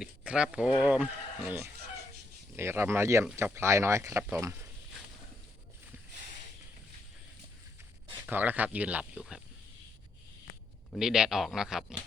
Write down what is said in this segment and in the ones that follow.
ดีครับผมนี่นี่เรามาเยี่ยมเจ้าพลายน้อยครับผม ของแล้วครับยืนหลับอยู่ครับ วันนี้แดดออกนะครับนี่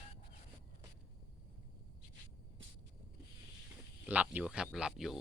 หลับอยู่ครับ หลับอยู่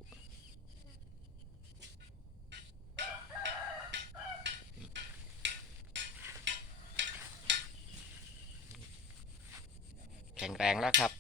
แข็งแรงแล้วครับ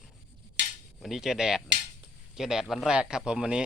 วันนี้เจอแดด เจอแดดวันแรกครับ ผมวันนี้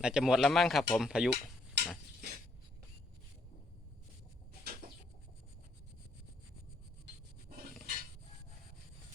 น่าจะหมดแล้วมั้งครับ ผมพายุ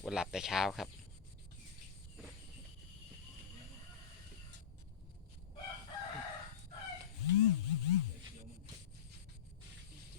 วันหลับแต่เช้าครับ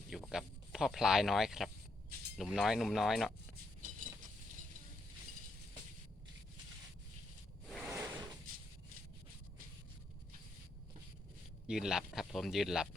อยู่กับพ่อพลายน้อยครับ หนุ่มน้อยหนุ่มน้อยเนาะ ยืนหลับครับผมยืนหลับ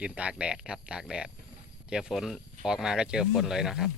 ยืนตากแดดครับตากแดด เจอฝนออกมาก็เจอฝนเลยนะครับ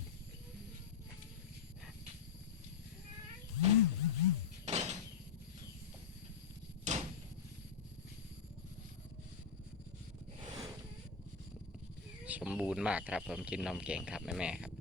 สมบูรณ์มากครับ ผมกินนมเก่งครับแม่แม่ครับ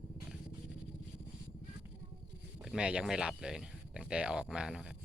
คุณแม่ยังไม่หลับเลยนะตั้งแต่ออกมาเนาะครับ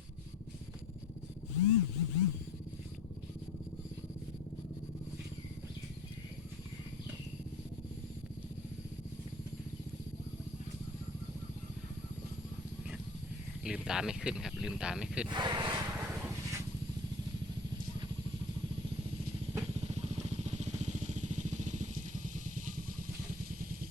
ลืมตาไม่ขึ้นครับ ลืมตาไม่ขึ้น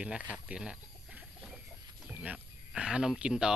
ตื่นแล้วครับ ตื่นแล้วนแล้วหานมกินต่อ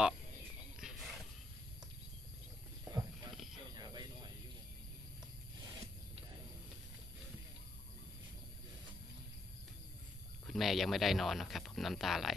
คุณแม่ยังไม่ได้นอนนะครับผมน้ำตาไหล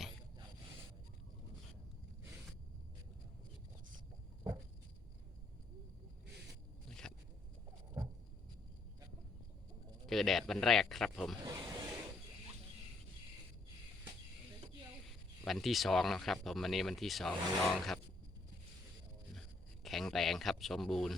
นะครับเจอแดดวันแรกครับผม วันที่สองนะครับผมวันนี้วันที่สองน้องครับ แข็งแรงครับสมบูรณ์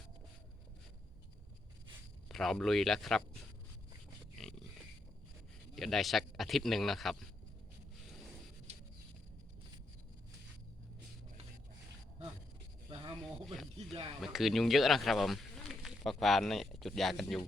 พร้อมลุยแล้วครับ เดี๋ยวได้สักอาทิตย์หนึ่งนะครับมอเป็นที่ยาเมื่อคืนยุงเยอะนะครับผมพราะควานนี่จุดยากันยุง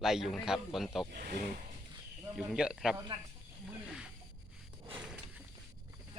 ไล่ยุงครับฝนตกยุงยุงเยอะครับ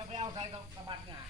ไปเอาใส่กระบัดเนี่ย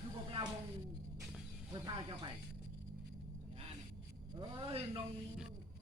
คือผมไปเอาพงไปพาจะไปเอ้ยน้อง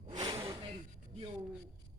โอ้เต้นเดียว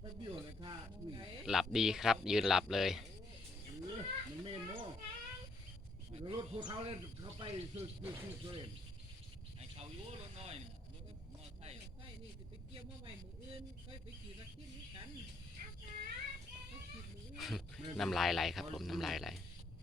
ไปเดียวเลยค่ะนี่หลับดีครับ ยืนหลับเลย เออมันเมนโม่รถพวกเขาเล่นเขาไปซื้อซื้อซื้อซื้อเล่นให้เขาอยู่รถน้อยนี่รถมอไซค์ ใช่นี่จะไปเกี่ยวมาใหม่มืออื่นค่อยไปขี่สักทีนี้กันไปขี่มืออื่ น้ำลายไหลครับผมน้ำลายไหล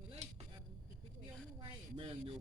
ไปเกี่ยวมาไว้แม่นอยู่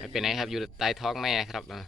ไม่เป็นไรครับอยู่ใต้ท้องแม่ครับอะ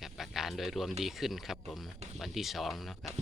กับอาการโดยรวมดีขึ้นครับผมวันที่สองเนาะครับ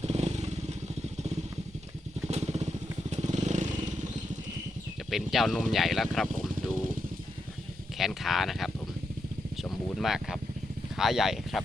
จะ เป็นเจ้านมใหญ่แล้วครับ ผมดูแขนขานะครับ ผมสมบูรณ์มากครับ ขาใหญ่ครับ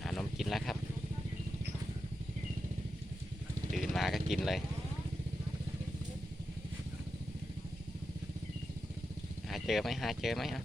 หานมกินแล้วครับ ตื่นมาก็กินเลย หาเจอไหมหาเจอไหมอะ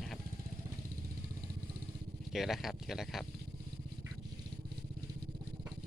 นะครับเจอแล้วครับเจอแล้วครับ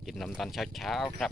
กินนมตอนเช้าๆครับ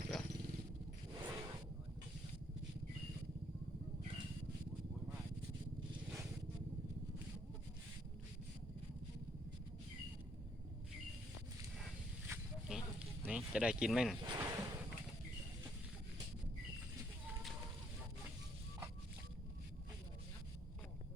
นี่จะ ได้กินไหมน่ะ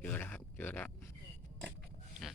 เจอแล้วครับ เจอแล้วอะ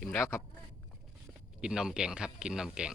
อิ่มแล้วครับ กินนมแกงครับ กินนมแกง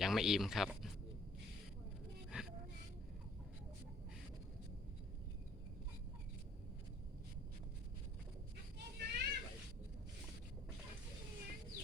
ยังไม่อิ่มครับ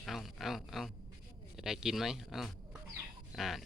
เอาเอาเอาจะได้กินไหมเอาอ่าน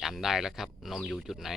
จำได้แล้วครับ นมอยู่จุดไหน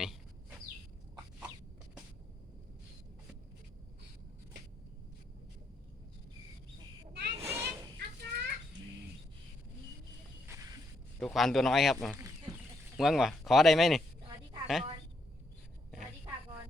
ดูควานตัวน้อยครับง่วงวะขอได้ไหมนี่สวัสดีค่ะฮะก่อนสวัสดีค่ะก่อน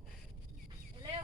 เร็ว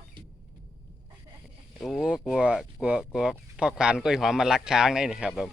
โอ้กลัวกลัวกลัวพ่อควานกล้วยหอมมาลักช้างได้นี่ครับผม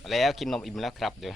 มาแล้วกินนมอิ่มแล้วครับเดี๋ยว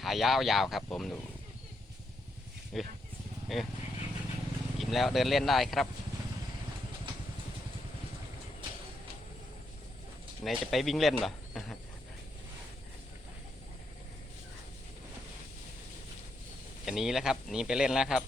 ขายาวๆครับผมดูเออเอออิ่ม แล้วเดินเล่นได้ครับไหนจะไปวิ่งเล่นเหรอจะหนีแล้วครับหนีไปเล่นแล้วครับ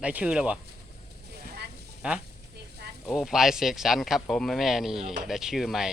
ได้ชื่อแล้วบ่เสกสรรฮะเสกสรรโอ้พลายเสกสรรครับ ผมแม่ๆนี่ได้ชื่อใหม่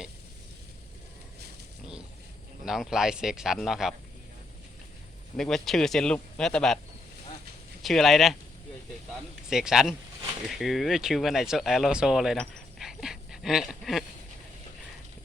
นี่น้องพลายเสกสรรเนาะครับ นึกว่าชื่อเซยนลุปเมื่อตะบัดชื่ออะไรนะเพื่อเสกสรรเสกสรรคือชื่อมันไหนโซเออโลโซเลยเนาะ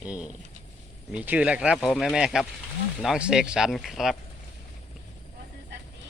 นี่มีชื่อแล้วครับผมแม่ๆครับ น้องเสกสรรครับก็ซื้อสันติ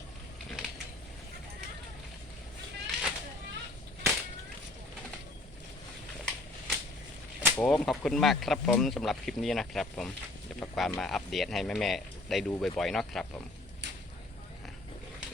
ผมขอบคุณมากครับผมสำหรับคลิปนี้นะครับผมจะประความมาอัปเดตให้แม่ๆได้ดูบ่อยๆเนาะครับผม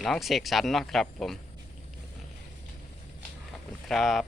น้องเสกสรรเนาะครับผม ขอบคุณครับ